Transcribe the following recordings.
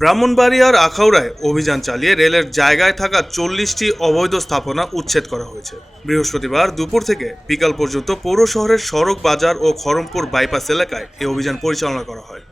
ব্রাহ্মণবাড়িয়ার আখাউড়ায় অভিযান চালিয়ে রেলের জায়গায় থাকা চল্লিশটি অবৈধ স্থাপনা উচ্ছেদ করা হয়েছে। বৃহস্পতিবার দুপুর থেকে বিকাল পর্যন্ত পৌর শহরের সড়ক বাজার ও খড়মপুর বাইপাস এলাকায় এই অভিযান পরিচালনা করা হয়।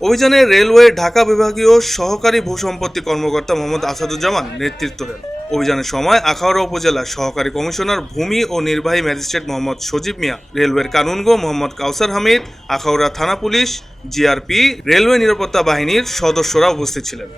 অভিযানে রেলওয়ে, ঢাকা বিভাগীয় সহকারী ভূসম্পত্তি কর্মকর্তা মোহাম্মদ আসাদুজ্জামান নেতৃত্ব দেন। অভিযানের সময় আখাউড়া উপজেলা সহকারী কমিশনার ভূমি ও নির্বাহী ম্যাজিস্ট্রেট মোহাম্মদ সজীব মিয়া, রেলওয়ের কানুনগো মোহাম্মদ কাউসার হামিদ, আখাউড়া থানা পুলিশ, জিআরপি, রেলওয়ে নিরাপত্তা বাহিনীর সদস্যরা উপস্থিত ছিলেন।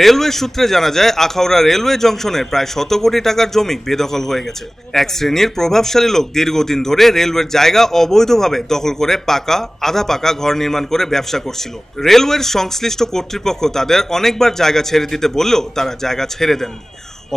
রেলওয়ে সূত্রে জানা যায়, আখাউড়া রেলওয়ে জংশনের প্রায় শত কোটি টাকার জমি বেদখল হয়ে গেছে। এক শ্রেণির প্রভাবশালী লোক দীর্ঘদিন ধরে রেলওয়ের জায়গা অবৈধভাবে দখল করে পাকা, আধা পাকা ঘর নির্মাণ করে ব্যবসা করছিল। রেলওয়ের সংশ্লিষ্ট কর্তৃপক্ষ তাদের অনেকবার জায়গা ছেড়ে দিতে বললেও তারা জায়গা ছেড়ে দেননি।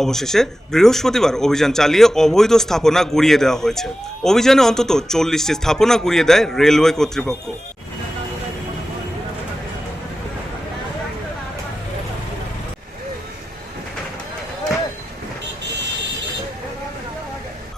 অবশেষে বৃহস্পতিবার অভিযান চালিয়ে অবৈধ স্থাপনা গুড়িয়ে দেওয়া হয়েছে। অভিযানে অন্তত চল্লিশটি স্থাপনা গুড়িয়ে দেয় রেলওয়ে কর্তৃপক্ষ।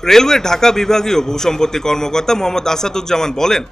রেলওয়ে ঢাকা বিভাগীয় ভূসম্পত্তি কর্মকর্তা মোহাম্মদ আসাদুজ্জামান বলেন,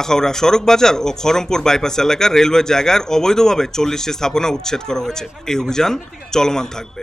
আখাউড়া সড়ক বাজার ও খরমপুর বাইপাস এলাকার রেলওয়ে জায়গার অবৈধভাবে চল্লিশটি স্থাপনা উচ্ছেদ করা হয়েছে। এই অভিযান চলমান থাকবে।